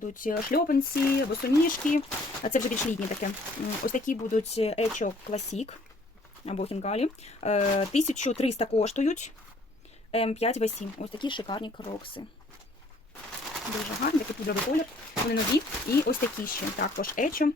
будуть е, шльопанці, босоніжки. А Це вже більш літні таке. Ось такі будуть Ечо Класік або Хінгалі. Е, 1300 коштують. М5 В7. Ось такі шикарні крокси. Дуже гарні, такий пудровий колір. Вони нові. І ось такі ще також Ечо.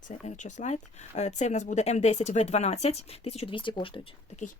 Це Ечо Слайд. Е, Це в нас буде М10 В12. 1200 коштують. Такий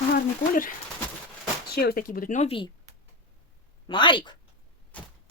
гарний колір. Ще ось такі будуть нові. Марік!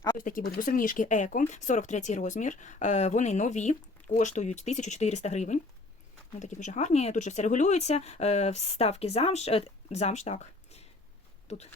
А ось такі будуть босоніжки Еко, 43 розмір. Е, Вони нові, коштують 1400 гривень. Вони такі дуже гарні. Тут же все регулюється. Е, Вставки замш. е, Замш, так. Тут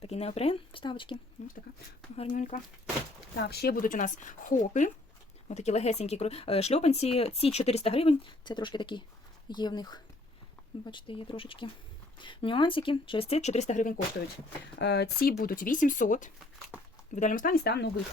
такий неопрен, вставочки. Ось така гарненька. Так, ще будуть у нас хоки. Ось такі легесенькі шльопанці. Ці 400 гривень. Це трошки такі є в них. Бачите, є трошечки нюансики. Через це 400 гривень коштують. Ці будуть 800. В ідеальному стані стан нових.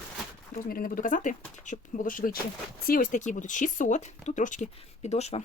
Розміри не буду казати, щоб було швидше. Ці ось такі будуть 600. Тут трошки підошва.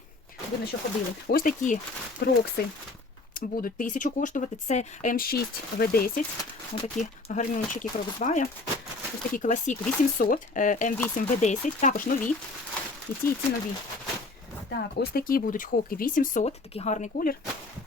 Видно, що ходили. Ось такі крокси будуть 1000 коштувати. Це М6 В10. Ось такі гарнюнчики кроксбая. Ось такий класік 800, е, М8 В10. Також нові. І ці, і ці нові. Так, ось такі будуть хопки 800. Такий гарний колір.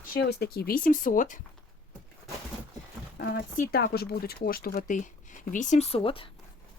Ще ось такі 800. Ці також будуть коштувати 800.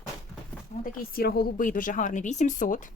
Ось такий сіро-голубий, дуже гарний 800.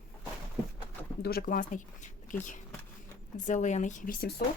Дуже класний. Такий зелений 800.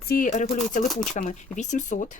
Ці регулюються липучками 800.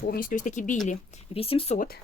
Повністю ось такі білі 800.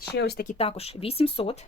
Ще ось такі також 800.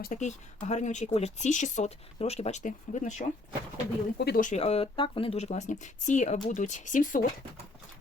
Ось такий гарнючий колір. Ці 600. Трошки, бачите, видно, що ходили по підошві. Е, Так, вони дуже класні. Ці будуть 700.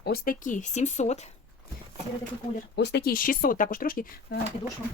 Ось такі 700. Такий колір. Ось такі 600. Також трошки е, підошва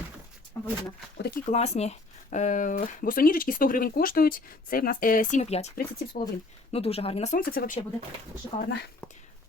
видно. Отакі класні е, босоніжечки 100 гривень коштують. Це в нас е, 7,5, 37,5. Ну дуже гарні. На сонце це взагалі буде шикарно.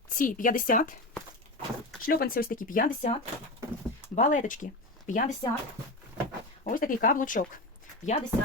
Ці 50. Шльопанці ось такі 50. Балеточки 50. Ось такий каблучок 50.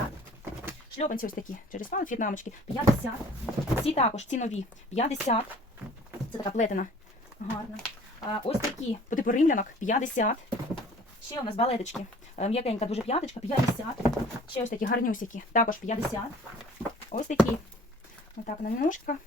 Шльопанці ось такі через палець в'єтнамочки 50. Ці також ці нові 50. Це така плетена. Гарна. Ось такі по типу римлянок 50. Ще у нас балеточки. Е, М'якенька дуже п'яточка 50. Ще ось такі гарнюсики. Також 50. Ось такі. Отак на ножка.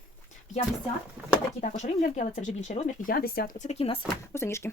50. І такі також римлянки, але це вже більший розмір. 50. Оце такі у нас босоніжки.